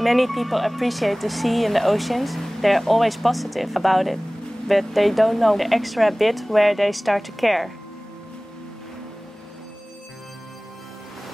Many people appreciate the sea and the oceans. They're always positive about it, but they don't know the extra bit where they start to care.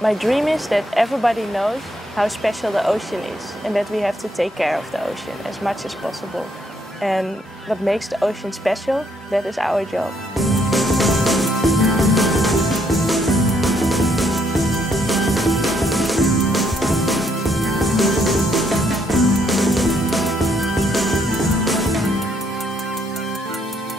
My dream is that everybody knows how special the ocean is and that we have to take care of the ocean as much as possible. And what makes the ocean special, that is our job.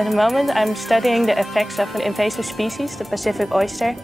At the moment I'm studying the effects of an invasive species, the Pacific oyster,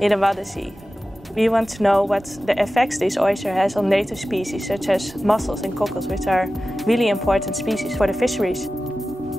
in the Wadden Sea. We want to know what the effects this oyster has on native species such as mussels and cockles, which are really important species for the fisheries.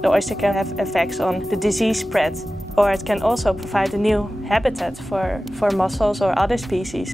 The oyster can have effects on the disease spread, or it can also provide a new habitat for, for mussels or other species.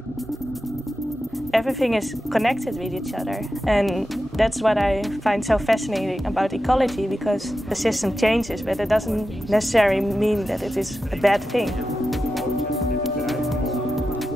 Everything is connected with each other and that's what I find so fascinating about ecology because the system changes but it doesn't necessarily mean that it is a bad thing.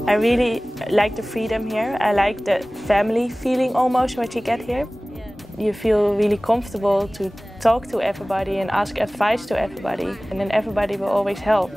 I really like the freedom here. I like the family feeling almost what you get here. You feel really comfortable to talk to everybody and ask advice to everybody and then everybody will always help.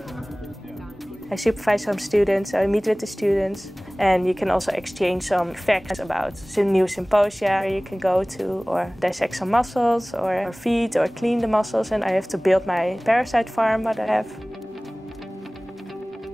I supervise some students, I meet with the students and you can also exchange some facts about new symposia you can go to or dissect some mussels or feed or clean the mussels and I have to build my parasite farm what I have.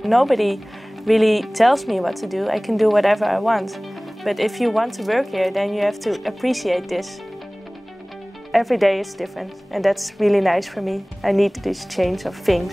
Nobody really tells me what to do, I can do whatever I want. But if you want to work here then you have to appreciate this. Every day is different and that's really nice for me. I need this change of things.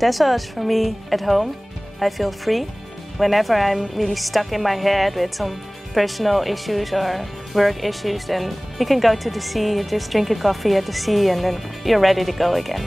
Texel is for me at home. I feel free. Whenever I'm really stuck in my head with some personal issues or work issues, then you can go to the sea, just drink a coffee at the sea and then you're ready to go again.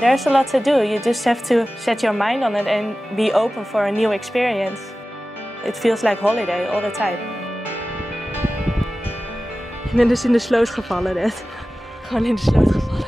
There's a lot to do. You just have to set your mind on it and be open for a new experience. It feels like holiday all the time. Ik ben dus in de sloot gevallen net. Gewoon in de sloot gevallen.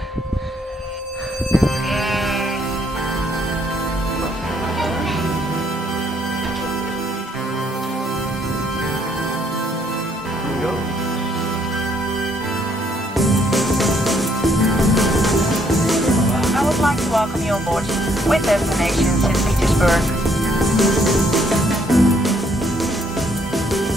I would like to welcome you on board with destinations in Petersburg.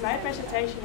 With my presentation,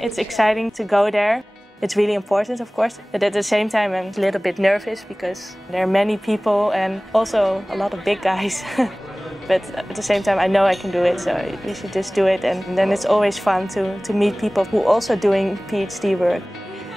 it's exciting to go there. It's really important, of course, but at the same time, I'm a little bit nervous because there are many people and also a lot of big guys. but at the same time, I know I can do it, so we should just do it. And then it's always fun to, to meet people who are also doing PhD work.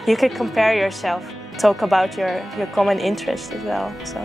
You can compare yourself, talk about your, your common interest as well. So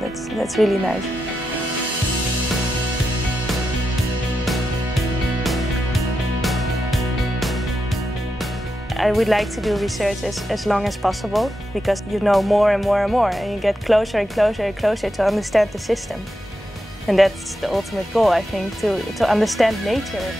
that's, that's really nice. I would like to do research as, as long as possible because you know more and more and more and you get closer and closer and closer to understand the system. And that's the ultimate goal, I think, to, to understand nature.